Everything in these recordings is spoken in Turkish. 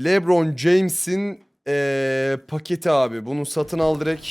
LeBron James'in eee, paketi abi. Bunu satın al direkt.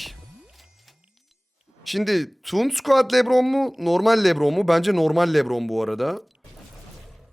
Şimdi Toon Squad LeBron mu? Normal LeBron mu? Bence normal LeBron bu arada.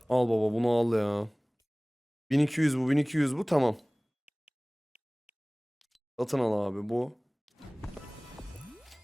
Al baba bunu al ya. 1200 bu 1200 bu tamam. Satın al abi bu.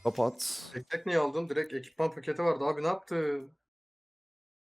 Kapat. Tek tek niye aldın? Direkt ekipman paketi vardı abi ne yaptın?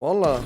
Valla.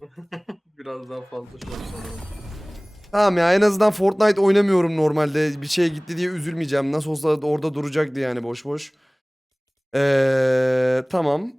Biraz daha fazla şu an sanırım. Tamam ya en azından Fortnite oynamıyorum normalde. Bir şey gitti diye üzülmeyeceğim. Nasıl olsa orada duracaktı yani boş boş. Ee, tamam.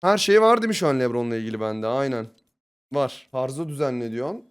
Her şey var değil mi şu an LeBron'la ilgili bende? Aynen. Var. Tarzı düzenle diyorsun.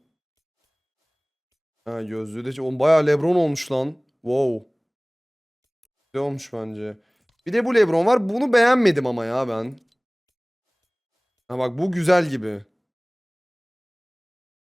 Ha gözlüğü de... Oğlum bayağı LeBron olmuş lan. Wow. Güzel olmuş bence. Bir de bu LeBron var. Bunu beğenmedim ama ya ben. Ha bak bu güzel gibi.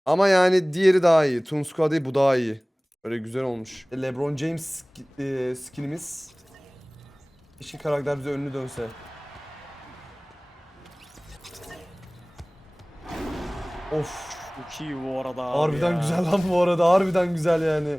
Ama yani diğeri daha iyi. Toon Squad değil bu daha iyi. Öyle güzel olmuş. E, LeBron James sk- e, skinimiz. İşin karakter bize önünü dönse. Of. Çok iyi bu arada abi Harbiden ya. güzel lan bu arada. Harbiden güzel yani.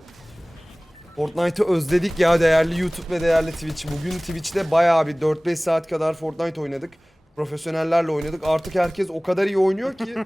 Fortnite'ı özledik ya değerli YouTube ve değerli Twitch. Bugün Twitch'te bayağı bir 4-5 saat kadar Fortnite oynadık. Profesyonellerle oynadık. Artık herkes o kadar iyi oynuyor ki.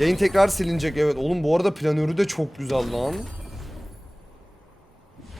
Yayın tekrar silinecek evet. Oğlum bu arada planörü de çok güzel lan.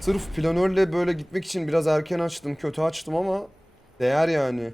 Sırf planörle böyle gitmek için biraz erken açtım. Kötü açtım ama değer yani.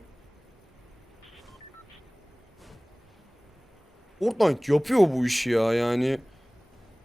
Fortnite yapıyor bu işi ya yani.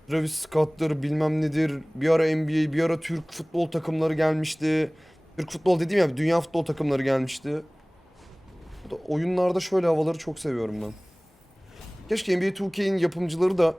Travis Scott'tır bilmem nedir. Bir ara NBA, bir ara Türk futbol takımları gelmişti. Türk futbol dediğim ya dünya futbol takımları gelmişti. Oyunlarda şöyle havaları çok seviyorum ben. Keşke NBA 2K'in yapımcıları da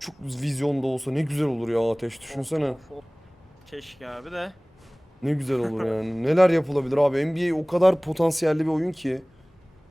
çok vizyonda olsa ne güzel olur ya Ateş düşünsene. Keşke abi de. Ne güzel olur yani. Neler yapılabilir abi. NBA o kadar potansiyelli bir oyun ki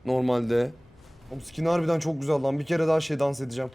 normalde. Oğlum skin harbiden çok güzel lan. Bir kere daha şey dans edeceğim.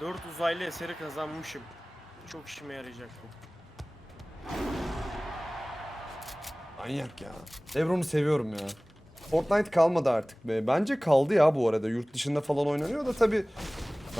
4 uzaylı eseri kazanmışım. Çok işime yarayacak bu. Manyak ya. Lebron'u seviyorum ya. Fortnite kalmadı artık be. Bence kaldı ya bu arada. Yurt dışında falan oynanıyor da tabi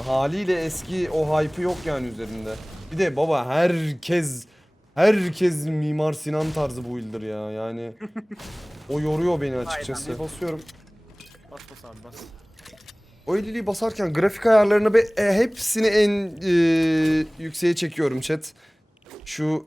haliyle eski o hype'ı yok yani üzerinde. Bir de baba herkes herkes Mimar Sinan tarzı bu ildir ya. Yani o yoruyor beni açıkçası. Aynen. Basıyorum. Bas bas abi bas. O eliliği basarken grafik ayarlarını be, e, hepsini en e, yükseğe çekiyorum chat. Şu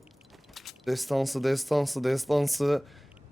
destansı, destansı, destansı.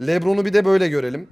Lebron'u bir de böyle görelim.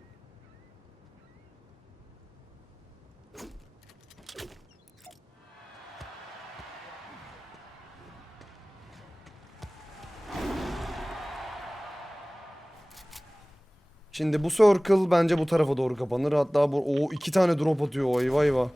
Şimdi bu circle bence bu tarafa doğru kapanır. Hatta bu o iki tane drop atıyor. Eyvah eyvah.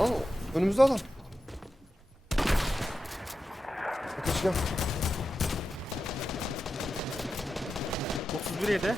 Aa önümüzde adam. Ateş gel. 31 yedi.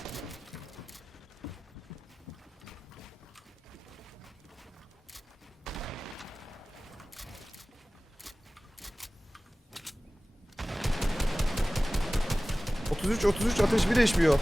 33 33 ateş bir değişmiyor.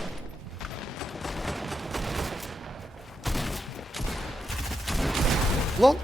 Lan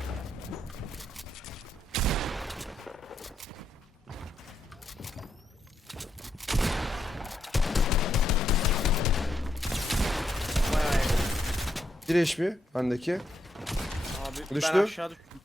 bir HP bendeki. Abi Düştü. ben aşağı düştüm.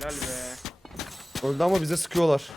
Helal be. Öldü ama bize sıkıyorlar.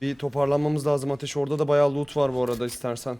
Bir toparlanmamız lazım ateş. Orada da bayağı loot var bu arada istersen.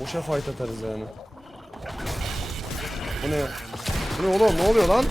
Boşa fight atarız yani. Bu ne? Bu ne oğlum? Ne oluyor lan?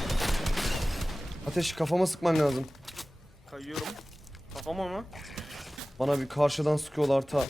Ateş kafama sıkman lazım. Kayıyorum. Kafama mı? Bana bir karşıdan sıkıyorlar ta.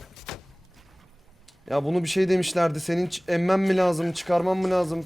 Ya bunu bir şey demişlerdi. Senin emmem mi lazım, çıkarmam mı lazım?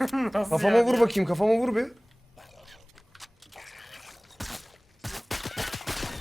Nasıl Kafama yani vur bakayım, kafama vur bir.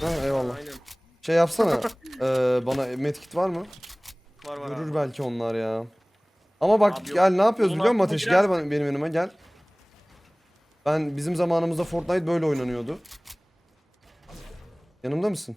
Ha, eyvallah. Aynen. Şey yapsana. eee, bana medkit var mı? Var var Görür abi. belki onlar ya. Ama bak Abi yok. gel ne yapıyoruz biliyor musun Ateş? Gel bana, benim yanıma gel. Ben bizim zamanımızda Fortnite böyle oynanıyordu. Yanımda mısın?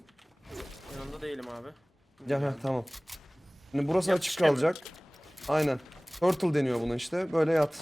Yanında değilim abi. Gel ha tamam. Şimdi burası Yat açık kalacak. Aynen. Turtle deniyor buna işte. Böyle yat.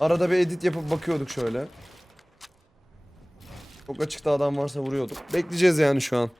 Arada bir edit yapıp bakıyorduk şöyle. Çok açıkta adam varsa vuruyorduk. Bekleyeceğiz yani şu an.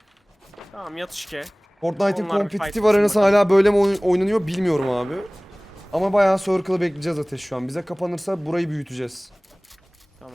Tamam yat işke. Fortnite'in kompetitif arenası hala böyle mi oyn- oynanıyor bilmiyorum abi. Ama bayağı circle'ı bekleyeceğiz ateş şu an. Bize kapanırsa burayı büyüteceğiz. Tamam.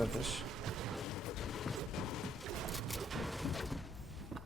Ateş.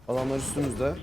Adamlar üstümüzde.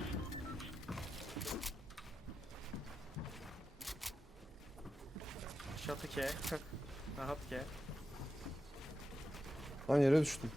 Şatı ke. Rahat ke. Lan yere düştüm.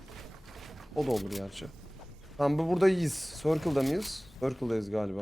O da olur gerçi. Tamam bu burada iyiyiz. Circle'da mıyız? Circle'dayız galiba.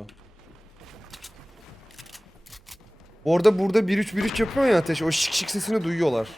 Orada burada 1-3-1-3 yapıyor ya ateş. O şık şık sesini duyuyorlar.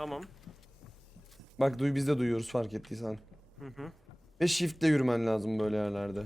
Tamam. Bak duy biz de duyuyoruz fark ettiysen. Hı hı. Ve shiftle yürümen lazım böyle yerlerde.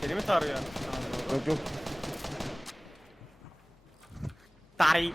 Seni mi tarıyor? Yok yok. Tay.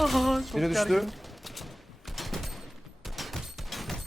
Aha, çok Biri düştü. gergin.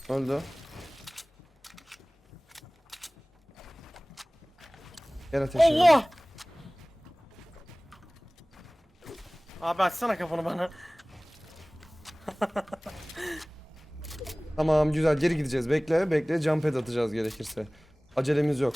Öldü. Gel ateş. edelim. Allah! Abi açsana kafanı bana. Tamam güzel geri gideceğiz. Bekle bekle jump pad atacağız gerekirse. Acelemiz yok.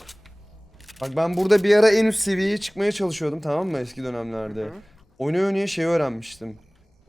Bak ben burada bir ara en üst seviyeye çıkmaya çalışıyordum tamam mı eski dönemlerde. Hı hı. Oynaya oynaya şeyi öğrenmiştim.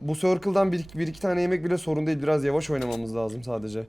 Bu circle'dan bir, bir iki tane yemek bile sorun değil. Biraz yavaş oynamamız lazım sadece.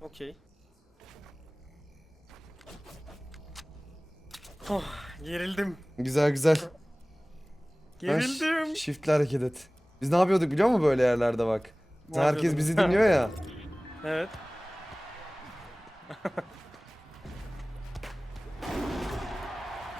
Okey. Oh, gerildim. Güzel güzel. Gerildim. shift'le hareket et. Biz ne yapıyorduk biliyor musun böyle yerlerde bak. Ne Herkes yapıyorduk? bizi dinliyor ya. Evet.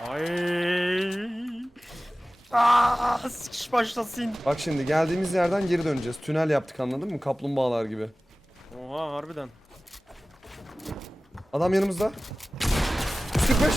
Ay. Aa, sıkış başlasın. Bak şimdi geldiğimiz yerden geri döneceğiz. Tünel yaptık anladın mı? Kaplumbağalar gibi. Oha harbiden. Adam yanımızda. 145.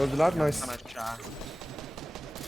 Öldüler nice. Aşağı.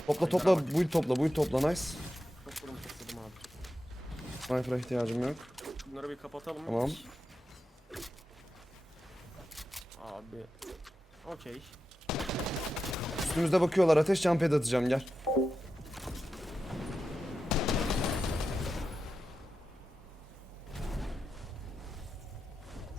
Topla topla build topla build topla nice. Çok vurum topladım abi. Sniper'a ihtiyacım yok. Bunları bir kapatalım. Tamam. Abi. Okey. Üstümüzde bakıyorlar ateş jump pad atacağım gel.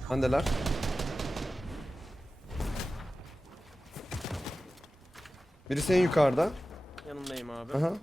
Handeler. Birisi en yukarıda. Yanındayım abi. Aha.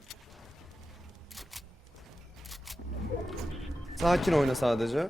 Sakin oyna sadece.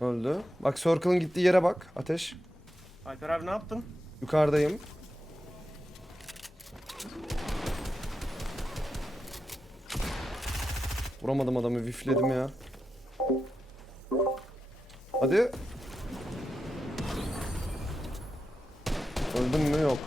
Öldü. Bak Circle'ın gittiği yere bak. Ateş. Alper abi ne yaptın? Yukarıdayım. Vuramadım adamı, vifledim ya. Hadi. Öldüm mü? Yok.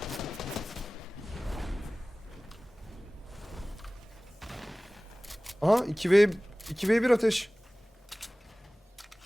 Aha 2v 2v1 ateş.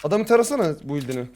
Adamı tarasana bu ildini.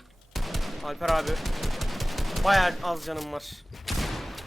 Alper abi. Bayağı az canım var.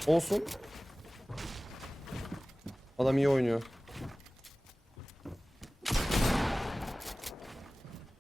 Olsun. Adam iyi oynuyor.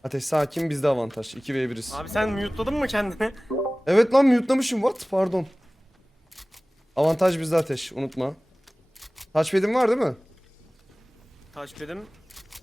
Ateş sakin bizde avantaj. 2v1'iz. Abi sen mute'ladın mı kendini? Evet lan mute'lamışım what? Pardon. Avantaj bizde ateş unutma. Touchpad'in var değil mi? Touchpad'im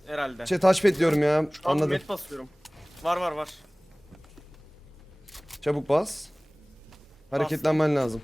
herhalde. Şey touchpad diyorum ya. Abi Anladım. met basıyorum. Var var var. Çabuk bas. Hareketlenmen lazım.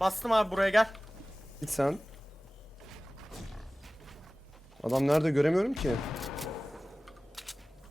Bastım abi buraya gel. Git sen. Adam nerede göremiyorum ki.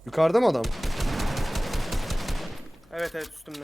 Yukarıda mı adam? Evet evet üstümde.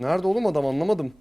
Nerede oğlum adam anlamadım.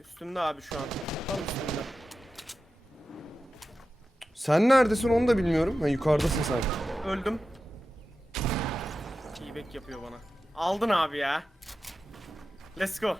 Üstümde abi şu an. Tam üstümde. Sen neredesin onu da bilmiyorum. Ha yukarıdasın sen. Öldüm. T-back yapıyor bana. Aldın abi ya. Let's go.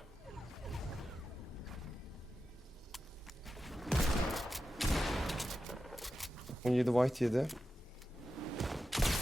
On yedi white yedi.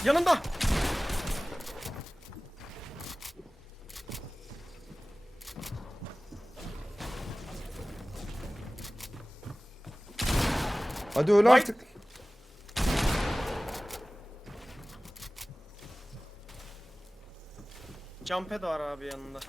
Yanında. Hadi White. artık. Jump'e de var abi yanında.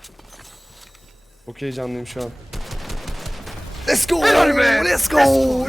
Çok heyecanlıyım şu an. Let's go! Helal be! Let's go!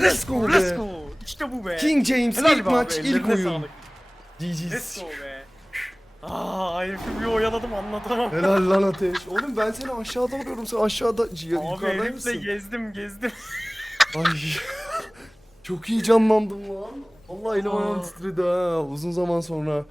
Let's go! Let's go. İşte bu be. King James Helal ilk be maç, abi, ilk ellerine oyun. sağlık. Let's GG's. go be. Aa, herifi bir oyaladım anlatamam. Helal lan Ateş. Oğlum ben seni aşağıda alıyorum. Sen aşağıda Abi yukarıda herifle mısın? gezdim gezdim. Ay. Çok heyecanlandım lan. Vallahi elim ayağım Aa. titredi ha. Uzun zaman sonra.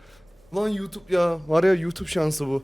Lan YouTube ya. Var ya YouTube şansı bu.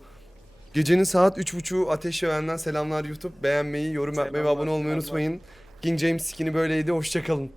Gecenin saat 3.30'u Ateş Yöven'den selamlar YouTube. Beğenmeyi, yorum yapmayı ve Selamlar, abone olmayı selamlar. unutmayın. King James skin'i böyleydi. Hoşçakalın.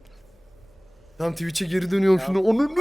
Tam Twitch'e geri dönüyorum Ya. şimdi. Onun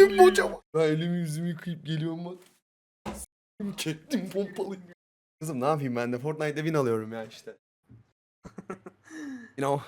s**eyim hocam. Ben elimi yüzümü yıkayıp geliyorum bak. S**eyim, Çektim pompalıyım. Kızım ne yapayım ben de Fortnite'de win alıyorum ya işte. you know.